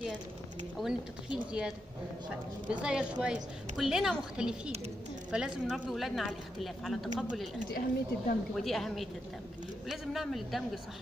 زيادة أو إن انت تخين زياده فبيصير شوية. كلنا مختلفين. فلازم نربي ولادنا على الاختلاف على تقبل الإختلاف. دي أهمية الدمج. ودي أهمية الدمج. ولازم نعمل الدمج صح.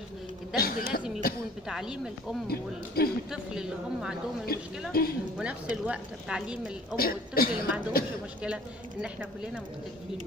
الدمج لازم يكون بتعليم الأم والطفل اللي هم عندهم المشكلة ونفس الوقت بتعليم الأم والطفل اللي ما عندهمش مشكلة إن إحنا كلنا مختلفين.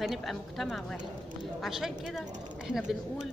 فنبقى مجتمع واحد. عشان كده إحنا بنقول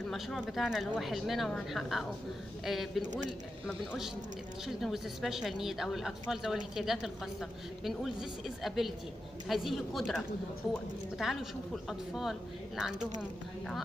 المشروع بتاعنا اللي هو حلمنا وهنحققه آه، بنقول ما بنقولش children with special need أو الأطفال ذوي الاحتياجات الخاصة بنقول this is ability هذه قدرة. هو وتعالوا شوفوا الأطفال اللي عندهم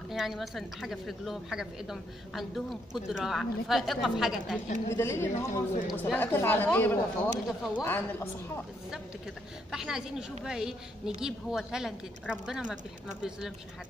يعني مثلا حاجة في رجلهم حاجة في إيدهم عندهم قدرة فائقة في حاجة ثانية بدليل إن هم في المسابقات العالمية بيتفوقوا. عن الاصحاء بالظبط كده. فإحنا عايزين نشوف بقى إيه نجيب هو تالنتد ربنا. ما بيظلمش حد.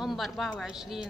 هم 24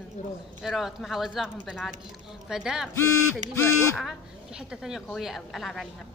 قيراط معوزعهم بالعدل. فده الحتة دي واقعه في حتة تانية قوية قوي. ألعب عليها.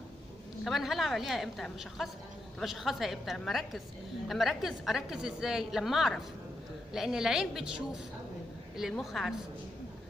طب أنا هلعب عليها إمتى؟ لما أشخصها. طب أشخصها إمتى؟ لما أركز. لما أركز أركز إزاي؟ لما أعرف. لأن العين بتشوف اللي المخ عارفه.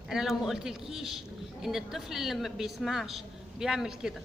أنا لو ما قلتلكيش إن الطفل اللي ما بيسمعش بيعمل كده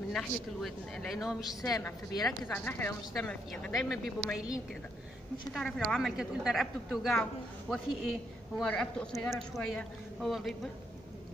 من ناحية الودن لأن هو مش سامع فبيركز على الناحية اللي هو مش سامع فيها فدايما بيبقوا مايلين كده. مش هتعرفي لو عمل كده تقول ده رقبته بتوجعه. هو في إيه؟ هو رقبته قصيرة شوية. هو بيبقى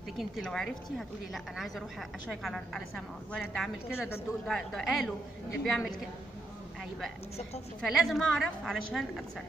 لكن انت لو عرفتي هتقولي لا أنا عايزة أروح اشيك على على سمعه الولد ده عامل كده ده ده, ده قالوا اللي بيعمل كده. هيبقى فلازم أعرف علشان أتصرف.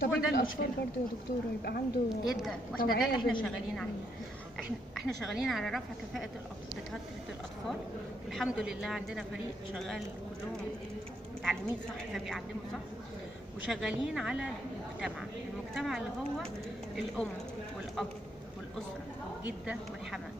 طب ده المشكلة. برضه يا دكتورة يبقى عنده جدا. وإحنا ده إحنا بال- شغالين عليه. إحنا إحنا شغالين على رفع كفاءة الأط- دكاترة الأطفال. والحمد لله عندنا فريق شغال كلهم متعلمين صح فبيعلموا صح. وشغالين على المجتمع. المجتمع اللي هو الأم والأب والأسرة. والجدة والحماة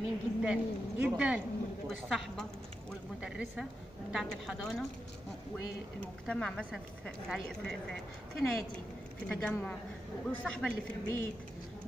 مهمين جدا جدا. والصحبة والمدرسة بتاعة الحضانة والمجتمع مثلا في, في, في, في, نادي في تجمع. والصحبة اللي في البيت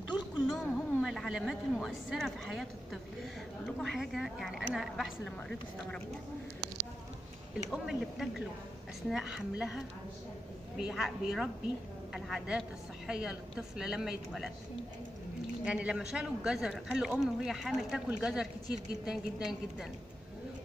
دول كلهم هم العلامات المؤثرة في حياة الطفل. أقول لكم حاجة يعني أنا بحث لما قريته استغربت الأم اللي بتاكله أثناء حملها بيربي العادات الصحية للطفل لما يتولد. يعني لما شالوا الجزر خلوا ام وهي حامل تاكل جزر كتير جدا جدا جدا.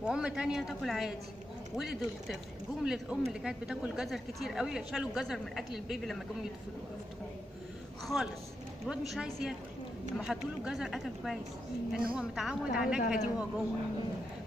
وأم تانية تاكل عادي. ولدوا الطفل جم للام اللي كانت بتاكل جزر كتير قوي شالوا الجزر من أكل البيبي لما جم يدفنوه خالص. الواد مش عايز ياكل. لما حطوا له الجزر أكل كويس. لأن هو متعود على النكهه دي وهو جوه.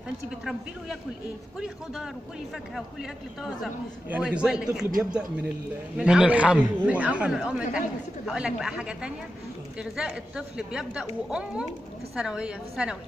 فانت بتربي له ياكل إيه؟ كلي خضار وكلي فاكهة وكلي أكل طازة. يعني غذاء الطفل. بيبدأ من ال... من, من الحمل. من أول. الأم تحت هقول لك بقى حاجة تانية. غذاء الطفل بيبدأ وأمه في ثانوية في ثانوي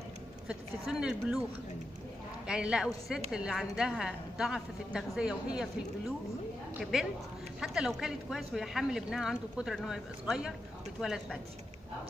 في سن البلوغ. يعني لقوا الست اللي عندها ضعف في التغذية وهي في البلوغ كبنت حتى لو كانت كويس وهي حامل ابنها عنده قدرة إن هو يبقى صغير ويتولد بدري.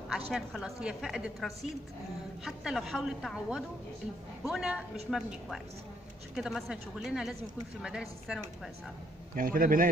عشان خلاص هي فقدت رصيد حتى لو حاولت تعوضه البنى مش مبني كويس. عشان كده مثلا شغلنا لازم يكون في مدارس الثانوي كويس يعني كده بناء